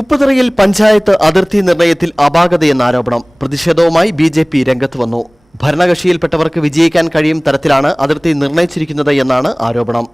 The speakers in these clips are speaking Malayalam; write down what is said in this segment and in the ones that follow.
ഉപ്പുതറയിൽ പഞ്ചായത്ത് അതിർത്തി നിർണയത്തിൽ അപാകതയെന്ന ആരോപണം. പ്രതിഷേധവുമായി ബി ജെ പി രംഗത്ത് വന്നു. ഭരണകക്ഷിയിൽപ്പെട്ടവർക്ക് വിജയിക്കാൻ കഴിയും തരത്തിലാണ് അതിർത്തി നിർണയിച്ചിരിക്കുന്നത് എന്നാണ് ആരോപണം.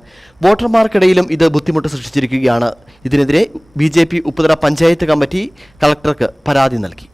വോട്ടർമാർക്കിടയിലും ഇത് ബുദ്ധിമുട്ട് സൃഷ്ടിച്ചിരിക്കുകയാണ്. ഇതിനെതിരെ B J P Upputhara panchayat committee കളക്ടർക്ക് പരാതി നൽകി.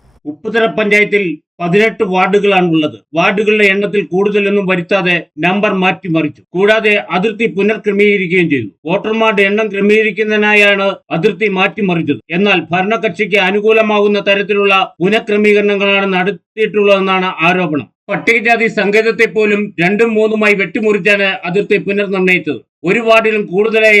ഉപ്പുതറ പഞ്ചായത്തിൽ പതിനെട്ട് വാർഡുകളാണ് ഉള്ളത്. വാർഡുകളുടെ എണ്ണത്തിൽ കൂടുതലൊന്നും വരുത്താതെ നമ്പർ മാറ്റിമറിച്ചു കൂടാതെ അതിർത്തി പുനർക്രമീകരിക്കുകയും ചെയ്തു. വോട്ടർമാരുടെ എണ്ണം ക്രമീകരിക്കുന്നതിനായാണ് അതിർത്തി മാറ്റിമറിച്ചത് എന്നാൽ ഭരണകക്ഷിക്ക് അനുകൂലമാകുന്ന തരത്തിലുള്ള പുനഃക്രമീകരണങ്ങളാണ് നടത്തിയിട്ടുള്ളതെന്നാണ് ആരോപണം. പട്ടികജാതി സങ്കേതത്തെ പോലും രണ്ടും മൂന്നുമായി വെട്ടിമുറിച്ചാണ് അതിർത്തി പുനർനിർണയിച്ചത്. ഒരു വാർഡിലും കൂടുതലായി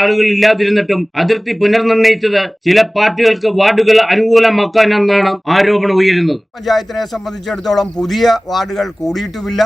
ആളുകൾ ഇല്ലാതിരുന്നിട്ടും അതിർത്തി പുനർനിർണയിച്ചത് ചില പാർട്ടികൾക്ക് വാർഡുകൾ അനുകൂലമാക്കാനെന്നാണ് ആരോപണം ഉയരുന്നത്. പഞ്ചായത്തിനെ സംബന്ധിച്ചിടത്തോളം പുതിയ വാർഡുകൾ കൂടിയിട്ടുമില്ല.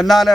എന്നാൽ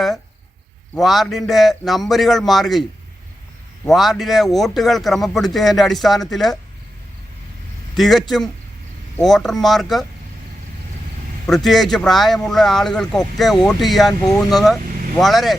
വാർഡിന്റെ നമ്പറുകൾ മാറുകയും വാർഡിലെ വോട്ടുകൾ ക്രമപ്പെടുത്തിയതിന്റെ അടിസ്ഥാനത്തിൽ തികച്ചും വോട്ടർമാർക്ക് പ്രത്യേകിച്ച് പ്രായമുള്ള ആളുകൾക്കൊക്കെ വോട്ട് ചെയ്യാൻ പോകുന്നത് വളരെ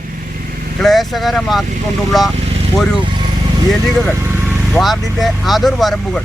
ക്ലേശകരമാക്കിക്കൊണ്ടുള്ള ഒരു എലികകൾ വാർഡിന്റെ അതിർവരമ്പുകൾ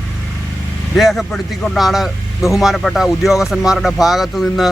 രേഖപ്പെടുത്തിക്കൊണ്ടാണ് ബഹുമാനപ്പെട്ട ഉദ്യോഗസ്ഥന്മാരുടെ ഭാഗത്തു നിന്ന്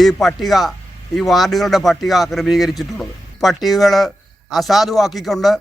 ഈ പട്ടിക ഈ വാർഡുകളുടെ പട്ടിക ക്രമീകരിച്ചിട്ടുള്ളത്. പട്ടികകൾ അസാധുവാക്കിക്കൊണ്ട്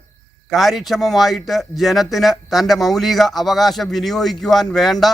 കാര്യക്ഷമമായിട്ട് ജനത്തിന് തന്റെ മൗലിക അവകാശം വിനിയോഗിക്കുവാൻ വേണ്ട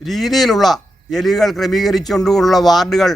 രീതിയിലുള്ള എലികൾ ക്രമീകരിച്ചുകൊണ്ടുള്ള വാർഡുകൾ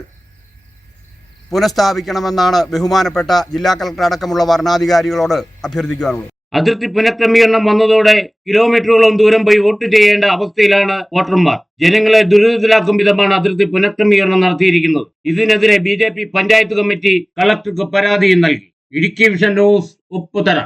പുനഃസ്ഥാപിക്കണമെന്നാണ് ബഹുമാനപ്പെട്ട ജില്ലാ കളക്ടർ അടക്കമുള്ള ഭരണാധികാരികളോട് അഭ്യർത്ഥിക്കുവാനുള്ളത്. അതിർത്തി പുനഃക്രമീകരണം വന്നതോടെ കിലോമീറ്ററോളം ദൂരം പോയി വോട്ട് ചെയ്യേണ്ട അവസ്ഥയിലാണ് വോട്ടർമാർ. ജനങ്ങളെ ദുരിതത്തിലാക്കും വിധമാണ് അതിർത്തി പുനഃക്രമീകരണം നടത്തിയിരിക്കുന്നത്. ഇതിനെതിരെ ബി പഞ്ചായത്ത് കമ്മിറ്റി കളക്ടർക്ക് പരാതിയും നൽകി. Idukki vision news Upputhara.